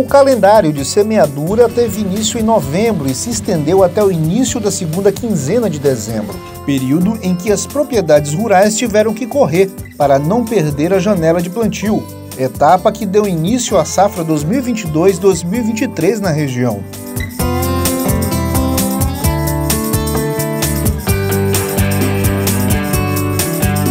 O calendário de semeadura teve início em novembro e se estendeu até o início da segunda quinzena de dezembro, período em que as propriedades rurais tiveram que correr para não perder a janela de plantio, etapa que deu início à safra 2022-2023 na região.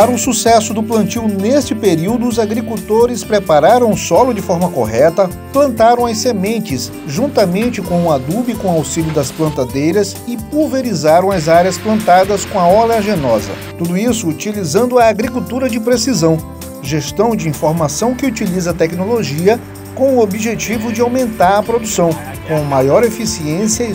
Para o sucesso do plantio neste período, os agricultores prepararam o solo de forma correta, plantaram as sementes juntamente com o adubo e com auxílio das plantadeiras e pulverizaram as áreas plantadas com a oleaginosa. Tudo isso utilizando a agricultura de precisão, gestão de informação que utiliza tecnologia com o objetivo de aumentar a produção, com maior eficiência e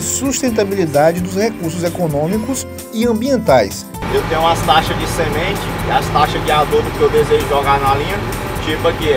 sustentabilidade dos recursos econômicos e ambientais eu tenho as taxas de semente e as taxas de adubo que eu desejo jogar na linha, tipo aqui,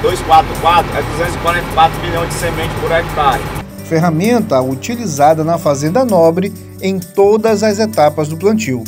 244 é 244 milhões de semente por hectare. Ferramenta utilizada na Fazenda Nobre em todas as etapas do plantio.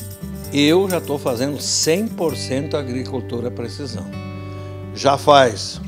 Eu já estou fazendo 100% agricultura precisão. Já faz,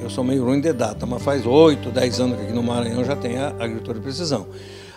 eu sou meio ruim de data, mas faz 8, 10 anos que aqui no Maranhão já tem a agricultura de precisão.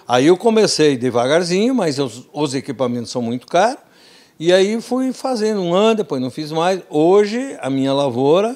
Aí eu comecei devagarzinho, mas os, os equipamentos são muito caros. E aí fui fazendo um ano, depois não fiz mais. Hoje, a minha lavoura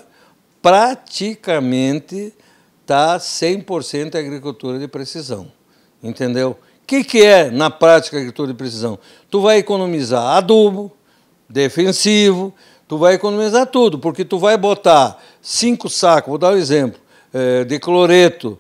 praticamente está 100% agricultura de precisão. Entendeu? O que, que é, na prática, agricultura de precisão? Tu vai economizar adubo, defensivo, tu vai economizar tudo, porque tu vai botar cinco sacos, vou dar um exemplo, é, de cloreto,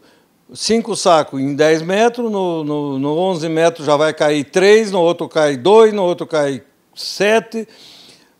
cinco sacos em 10 metros, no, no, no 11 metros já vai cair três, no outro cai dois, no outro cai sete.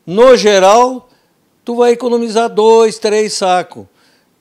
No geral, tu vai economizar dois, três sacos.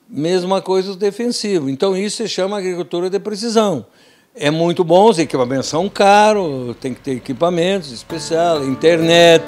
Mesma coisa os defensivos. Então isso se chama agricultura de precisão. É muito bom, os equipamentos são caros, tem que ter equipamentos especiais, internet,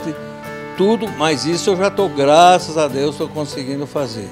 tudo, mas isso eu já estou, graças a Deus, estou conseguindo fazer.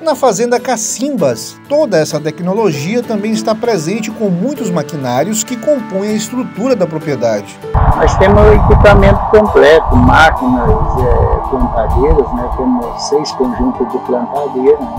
Na fazenda Cacimbas, toda essa tecnologia também está presente com muitos maquinários que compõem a estrutura da propriedade. Nós temos equipamento completo, máquinas, é, plantadeiras, né? temos seis conjuntos de plantadeira, né?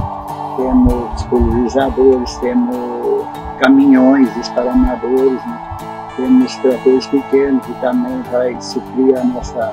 temos pulverizadores, temos caminhões, esparamadores, né? temos tratores pequenos que também vai suprir a nossa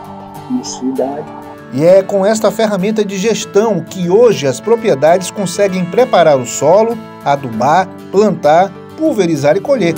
necessidade. E é com esta ferramenta de gestão que hoje as propriedades conseguem preparar o solo, adubar, plantar, pulverizar e colher.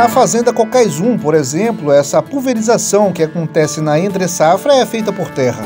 Na fazenda Cocais 1, por exemplo, essa pulverização que acontece na entre-safra é feita por terra.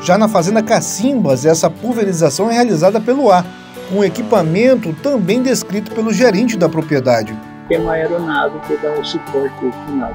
Já na fazenda Cacimbas, essa pulverização é realizada pelo ar, com equipamento também descrito pelo gerente da propriedade. Tem uma aeronave que dá o suporte final.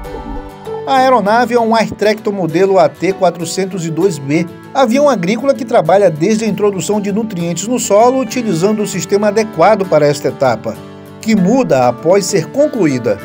A aeronave é um Airtractor modelo AT-402B, avião agrícola que trabalha desde a introdução de nutrientes no solo utilizando o sistema adequado para esta etapa, que muda após ser concluída.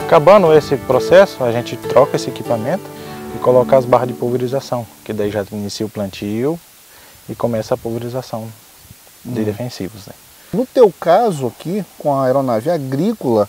Acabando esse processo, a gente troca esse equipamento e coloca as barras de pulverização, que daí já inicia o plantio e começa a pulverização de hum. defensivos. Né? No teu caso aqui, com a aeronave agrícola,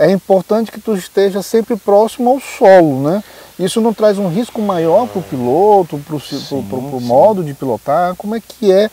é importante que tu esteja sempre próximo ao solo, né? Isso não traz um risco maior para o piloto, para o modo de pilotar? Como é que é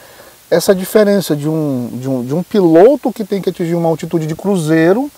essa diferença de um, de, um, de um piloto que tem que atingir uma altitude de cruzeiro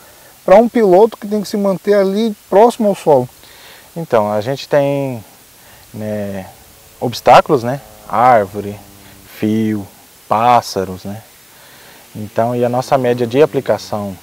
para um piloto que tem que se manter ali próximo ao solo? Então, a gente tem né, obstáculos, né? Árvore, fio, pássaros, né? Então, e a nossa média de aplicação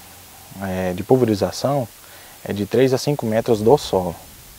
é, de pulverização é de 3 a 5 metros do solo,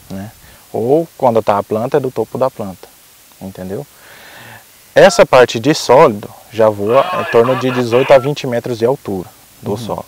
né? Ou quando está a planta é do topo da planta, entendeu? Essa parte de sólido já voa em torno de 18 a 20 metros de altura do uhum. solo.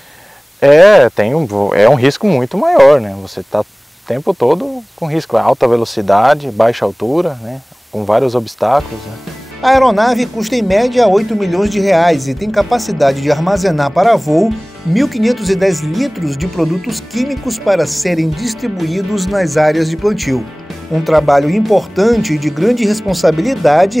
É, tem um, é um risco muito maior, né? Você está o tempo todo com risco, alta velocidade, baixa altura, né? Com vários obstáculos, né? A aeronave custa em média 8 milhões de reais e tem capacidade de armazenar para voo 1.510 litros de produtos químicos para serem distribuídos nas áreas de plantio. Um trabalho importante e de grande responsabilidade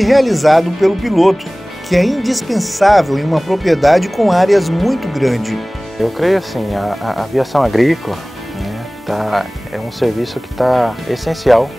realizado pelo piloto, que é indispensável em uma propriedade com áreas muito grandes. Eu creio assim, a, a aviação agrícola, né, tá, é um serviço que está essencial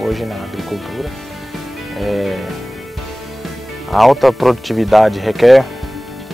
hoje na agricultura. É, a alta produtividade requer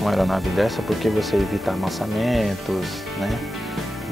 uma aeronave dessa porque você evita amassamentos, né?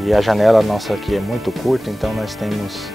E a janela nossa aqui é muito curta, então nós temos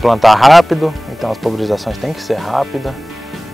plantar rápido, então as pulverizações têm que ser rápidas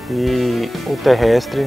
e o terrestre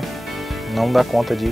não dá conta de,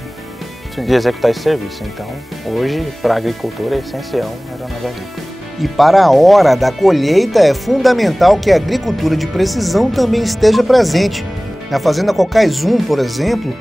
de executar esse serviço. Então, hoje, para a agricultura é essencial a aeronave agrícola. E para a hora da colheita é fundamental que a agricultura de precisão também esteja presente. Na Fazenda Cocais 1, por exemplo,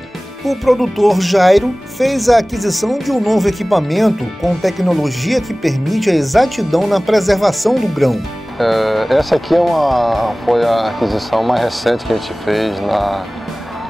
o produtor Jairo fez a aquisição de um novo equipamento com tecnologia que permite a exatidão na preservação do grão. É, essa aqui é uma, foi a aquisição mais recente que a gente fez na,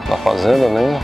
na fazenda, né?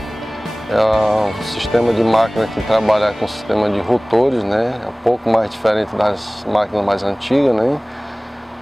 É um sistema de máquina que trabalha com sistema de rotores, né? É um pouco mais diferente das máquinas mais antigas, né?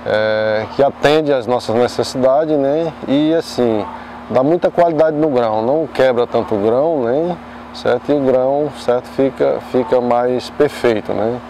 É, que atende às nossas necessidades, né? E assim, dá muita qualidade no grão, não quebra tanto o grão, né? Certo? E o grão, certo, fica, fica mais perfeito, né?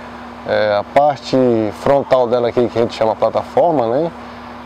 É, a parte frontal dela aqui, que a gente chama plataforma, né?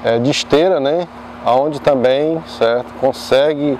É de esteira, né? Onde também, certo, consegue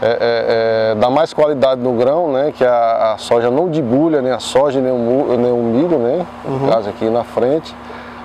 é, é, é, dar mais qualidade no grão, né? Que a, a soja não debulha, nem a soja, nem o, nem o milho, né? No uhum. caso aqui na frente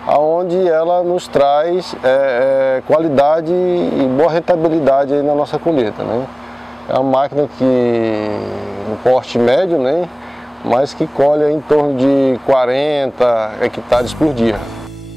aonde ela nos traz é, é, qualidade e boa rentabilidade na nossa colheita. Né? É uma máquina que no porte médio, né? mas que colhe em torno de 40 hectares por dia.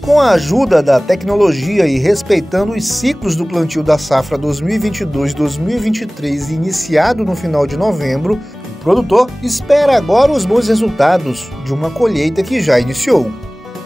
Com a ajuda da tecnologia e respeitando os ciclos do plantio da safra 2022-2023 iniciado no final de novembro, o produtor espera agora os bons resultados de uma colheita que já iniciou.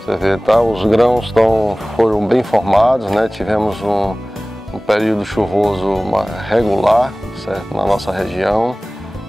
Você vê, tá? Os grãos tão, foram bem formados, né? Tivemos um, um período chuvoso regular, certo? Na nossa região.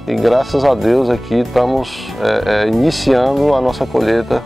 E graças a Deus aqui estamos é, é, iniciando a nossa colheita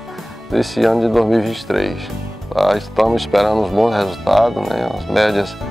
desse ano de 2023. Tá? Estamos esperando os bons resultados, né? As médias estão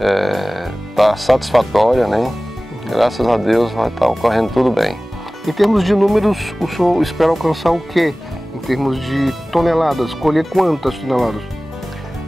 é, tá satisfatória, né? Graças a Deus vai estar tá ocorrendo tudo bem. Em termos de números, o senhor espera alcançar o quê? Em termos de toneladas, colher quantas toneladas?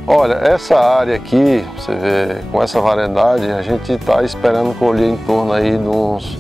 Olha, essa área aqui, você vê, com essa variedade, a gente está esperando colher em torno aí de uns,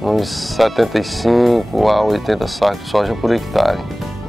uns 75 a 80 sacos de soja por hectare.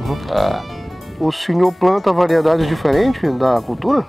Uhum. Tá? O senhor planta variedades diferentes da cultura?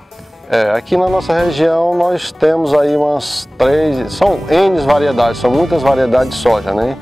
É, aqui na nossa região nós temos aí umas três, são N variedades, são muitas variedades de soja, né?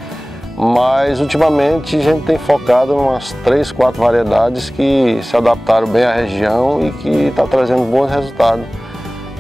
Mas ultimamente a gente tem focado em umas três, quatro variedades que se adaptaram bem à região e que está trazendo bons resultados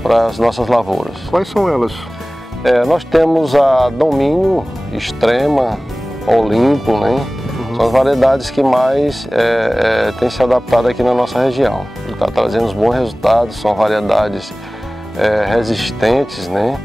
para as nossas lavouras. Quais são elas? É, nós temos a Domínio, Extrema, Olimpo, né? Uhum. São as variedades que mais é, é, têm se adaptado aqui na nossa região. Está trazendo bons resultados, são variedades é, resistentes, né?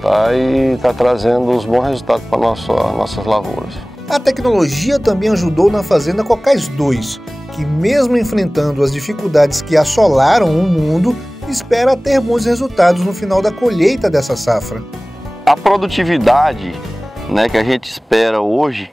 Tá? e está trazendo os bons resultados para nossa, nossas lavouras. A tecnologia também ajudou na Fazenda Cocais 2, que mesmo enfrentando as dificuldades que assolaram o mundo, espera ter bons resultados no final da colheita dessa safra. A produtividade né, que a gente espera hoje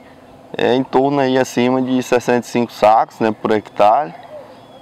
é em torno aí acima de 65 sacos né, por hectare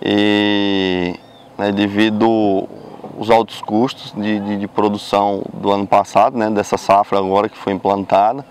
e né, devido os altos custos de, de, de, produção do ano passado, né, dessa safra agora que foi implantada,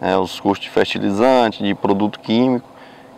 é, os custos de fertilizante, de produto químico,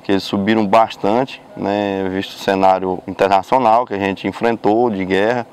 que eles subiram bastante, né, visto o cenário internacional que a gente enfrentou de guerra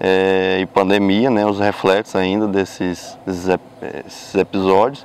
é, e pandemia, né, os reflexos ainda desses, desses esses episódios.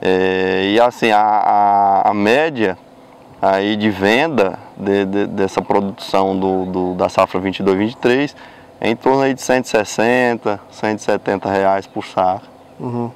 É, e assim, a, a, a, média aí de venda de, de, dessa produção do, do, da safra 22-23 em torno aí de 160, 170 reais por saco. Uhum.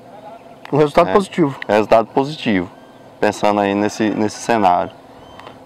Um resultado é, positivo. Resultado positivo, pensando aí nesse, nesse cenário.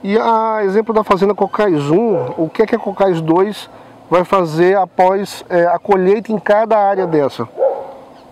E a exemplo da fazenda Cocais 1, o que é que a Cocais 2 vai fazer após é, a colheita em cada área dessa?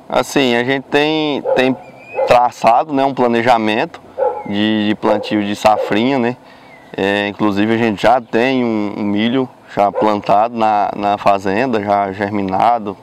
Assim, a gente tem, tem traçado né, um planejamento de, de plantio de safrinha, né? É, inclusive a gente já tem um, um milho já plantado na, na fazenda, já germinado,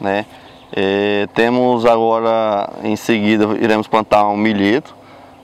né? É, temos agora, em seguida, iremos plantar um milheto,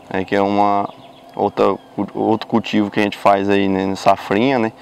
né, que é uma outra, outro cultivo que a gente faz aí né, safrinha, né?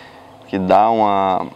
que dá uma,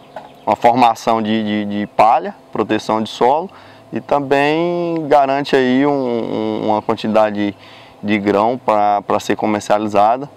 uma formação de, de, de palha, proteção de solo e também garante aí um, uma quantidade de grão para ser comercializada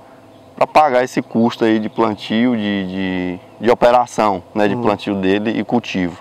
para pagar esse custo aí de plantio, de, de, de operação, né, de uhum. plantio dele e cultivo.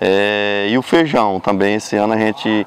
É, e o feijão também, esse ano a gente,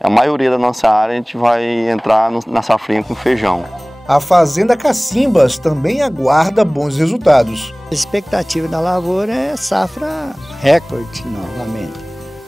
a maioria da nossa área a gente vai entrar no, na safrinha com feijão. A Fazenda Cacimbas também aguarda bons resultados. A expectativa da lavoura é safra recorde novamente.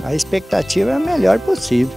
A expectativa é a melhor possível.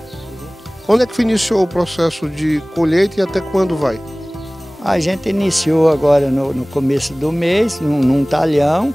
Quando é que iniciou o processo de colheita e até quando vai? A gente iniciou agora no, no começo do mês, num, num talhão,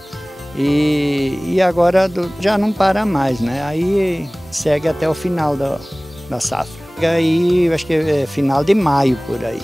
e, e agora do, já não para mais, né? Aí segue até o final da, da safra. Aí acho que é final de maio por aí.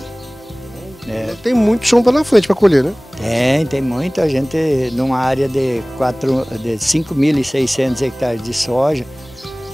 É. Tem muito chão pela frente para colher, né? Tem, tem muita gente numa área de, de 5.600 hectares de soja.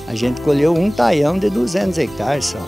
A gente colheu um talhão de 200 hectares só.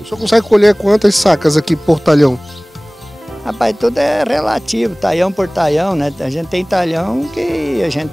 O senhor consegue colher quantas sacas aqui por talhão? Rapaz, tudo é relativo, talhão por talhão, né? A gente tem talhão que a gente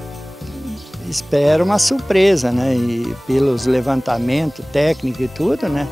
espera uma surpresa, né? E pelos levantamentos técnicos e tudo, né?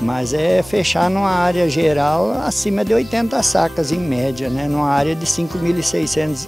Mas é fechar numa área geral acima de 80 sacas em média, né? Numa área de 5.600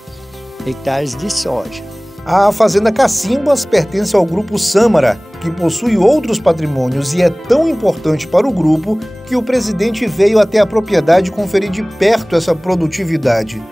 hectares de soja. A Fazenda Cacimbas pertence ao grupo Sâmara, que possui outros patrimônios e é tão importante para o grupo que o presidente veio até a propriedade conferir de perto essa produtividade.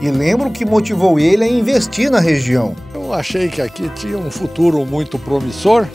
E lembro que motivou ele a investir na região. Eu achei que aqui tinha um futuro muito promissor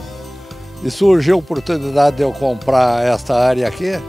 e surgiu a oportunidade de eu comprar esta área aqui.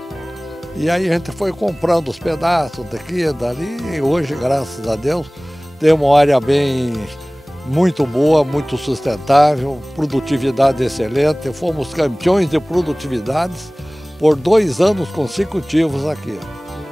E aí a gente foi comprando os pedaços daqui, dali, e hoje, graças a Deus, tem uma área bem muito boa, muito sustentável, produtividade excelente. Fomos campeões de produtividades por dois anos consecutivos aqui.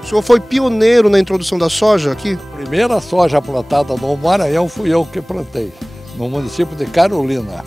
O senhor foi pioneiro na introdução da soja aqui? Primeira soja plantada no Maranhão fui eu que plantei, no município de Carolina.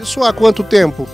Isso há quanto tempo?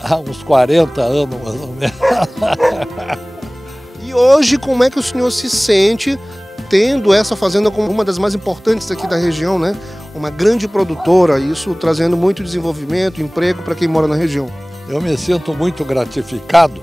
Há uns 40 anos, mais ou menos. e hoje, como é que o senhor se sente tendo essa fazenda como uma das mais importantes aqui da região, né? uma grande produtora, isso trazendo muito desenvolvimento, emprego para quem mora na região. Eu me sinto muito gratificado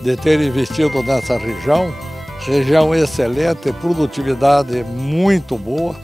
de ter investido nessa região, região excelente, produtividade muito boa.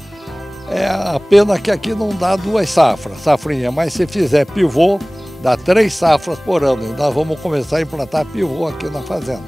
É a pena que aqui não dá duas safras, safrinha, mas se fizer pivô, dá três safras por ano. Nós vamos começar a implantar pivô aqui na fazenda.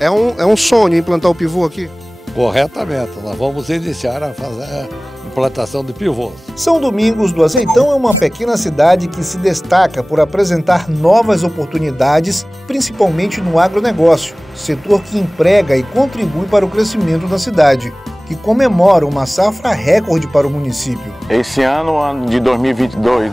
É um, é um sonho implantar o pivô aqui? Corretamente, nós vamos iniciar a fazer implantação de pivôs. São Domingos do Azeitão é uma pequena cidade que se destaca por apresentar novas oportunidades, principalmente no agronegócio, setor que emprega e contribui para o crescimento da cidade que comemora uma safra recorde para o município. Esse ano, ano de 2022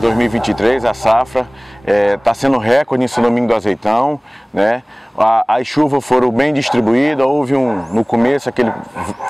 2023, a safra está é, tá sendo recorde em São Domingo do Azeitão, né? As chuvas foram bem distribuídas, houve um, no começo aquele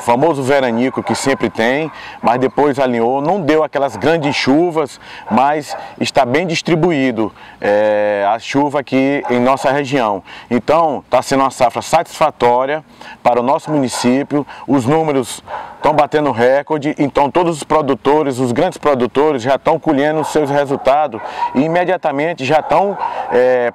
famoso veranico que sempre tem, mas depois alinhou, não deu aquelas grandes chuvas, mas está bem distribuído é, a chuva aqui em nossa região. Então, está sendo uma safra satisfatória para o nosso município, os números estão batendo recorde, então todos os produtores, os grandes produtores já estão colhendo seus resultados e imediatamente já estão é,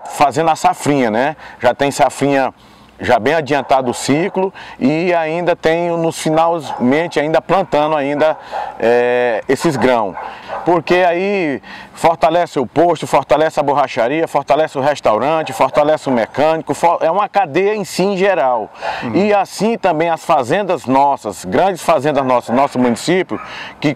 fazendo a safrinha, né? Já tem safrinha já bem adiantado o ciclo e ainda tem nos finalmente ainda plantando ainda é, esses grãos. Porque aí fortalece o posto, fortalece a borracharia, fortalece o restaurante, fortalece o mecânico, é uma cadeia em si em geral. Uhum. E assim também as fazendas nossas, grandes fazendas nossas, nosso município, que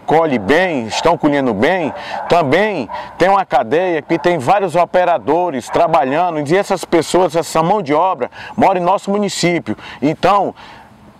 colhe bem, estão colhendo bem, também tem uma cadeia que tem vários operadores trabalhando e essas pessoas, essa mão de obra, mora em nosso município. Então,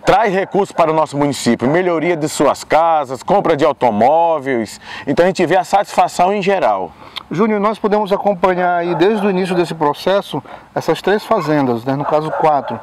traz recursos para o nosso município, melhoria de suas casas, compra de automóveis, então a gente vê a satisfação em geral. Júnior, nós podemos acompanhar aí desde o início desse processo essas três fazendas, né? no caso quatro.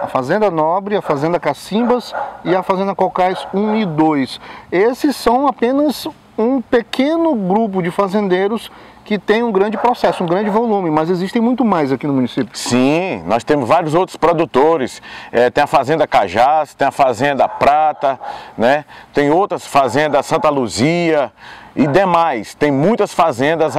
A Fazenda Nobre, a Fazenda Cacimbas e a Fazenda Cocais 1 e 2. Esses são apenas um pequeno grupo de fazendeiros que tem um grande processo, um grande volume, mas existem muito mais aqui no município. Sim, nós temos vários outros produtores. É, tem a Fazenda Cajás, tem a Fazenda Prata, né? tem outras fazendas Santa Luzia e demais. Tem muitas fazendas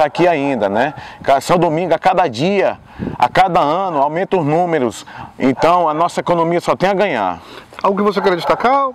aqui ainda, né? São Domingo, a cada dia, a cada ano, aumenta os números. Então a nossa economia só tem a ganhar. Algo que você quer destacar?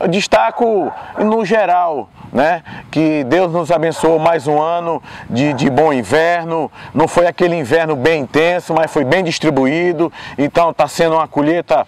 Eu destaco no geral, né? Que Deus nos abençoou mais um ano de, de bom inverno. Não foi aquele inverno bem intenso, mas foi bem distribuído. Então está sendo uma colheita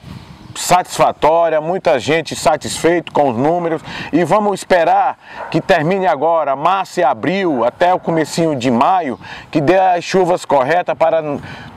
satisfatória, muita gente satisfeito com os números e vamos esperar que termine agora, março e abril, até o comecinho de maio, que dê as chuvas corretas para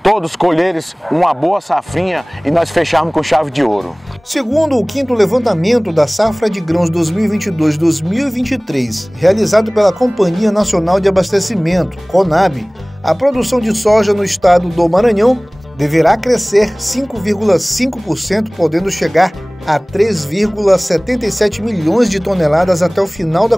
todos colherem uma boa safrinha e nós fecharmos com chave de ouro. Segundo o quinto levantamento da safra de grãos 2022-2023, realizado pela Companhia Nacional de Abastecimento, CONAB, a produção de soja no estado do Maranhão deverá crescer 5,5%, podendo chegar a 3,77 milhões de toneladas até o final da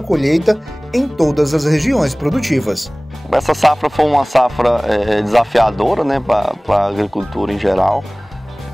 colheita em todas as regiões produtivas. Essa safra foi uma safra é, desafiadora né, para a agricultura em geral,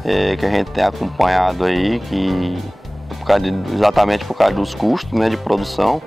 é, que a gente tem acompanhado aí, que por de, exatamente por causa dos custos né, de produção.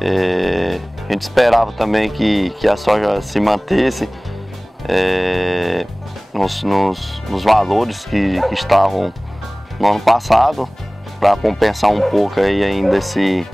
É, a gente esperava também que, que a soja se mantesse. É, nos, nos, nos valores que, que, estavam no ano passado, para compensar um pouco aí ainda esse,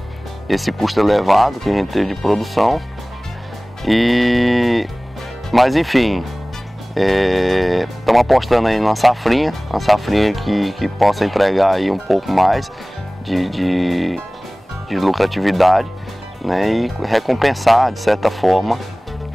esse custo elevado que a gente teve de produção. E, mas enfim, estamos é, apostando aí numa safrinha, uma safrinha que, que possa entregar aí um pouco mais de, de, de lucratividade né, e recompensar de certa forma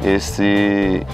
esse,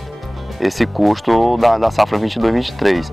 esse custo da, da safra 22-23.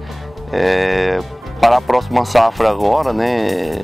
É, para a próxima safra agora, né,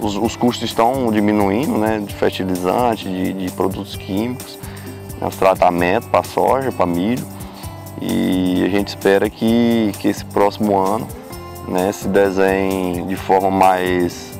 os, os, custos estão diminuindo, né, de fertilizante, de, de produtos químicos, né, os tratamentos para soja, para milho, e a gente espera que, que esse próximo ano né, se desenhe de forma mais,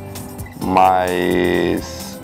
mais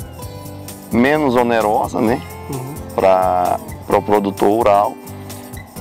menos onerosa né, uhum. para o produtor rural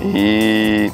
e,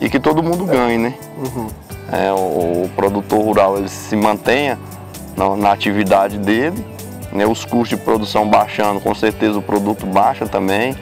e que todo mundo ganhe, né? Uhum. É, o, o, produtor rural ele se mantenha na, na atividade dele, né? os custos de produção baixando, com certeza o produto baixa também.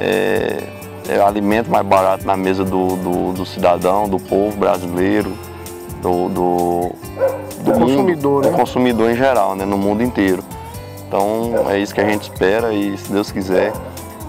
É, é alimento mais barato na mesa do, do, do cidadão, do povo brasileiro, do, do, do consumidor, mundo, né? do consumidor em geral, né? no mundo inteiro. Então é isso que a gente espera e se Deus quiser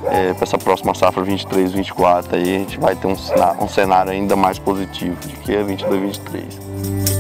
é, para essa próxima safra 23, 24 aí a gente vai ter um, um cenário ainda mais positivo do que a 22, 23.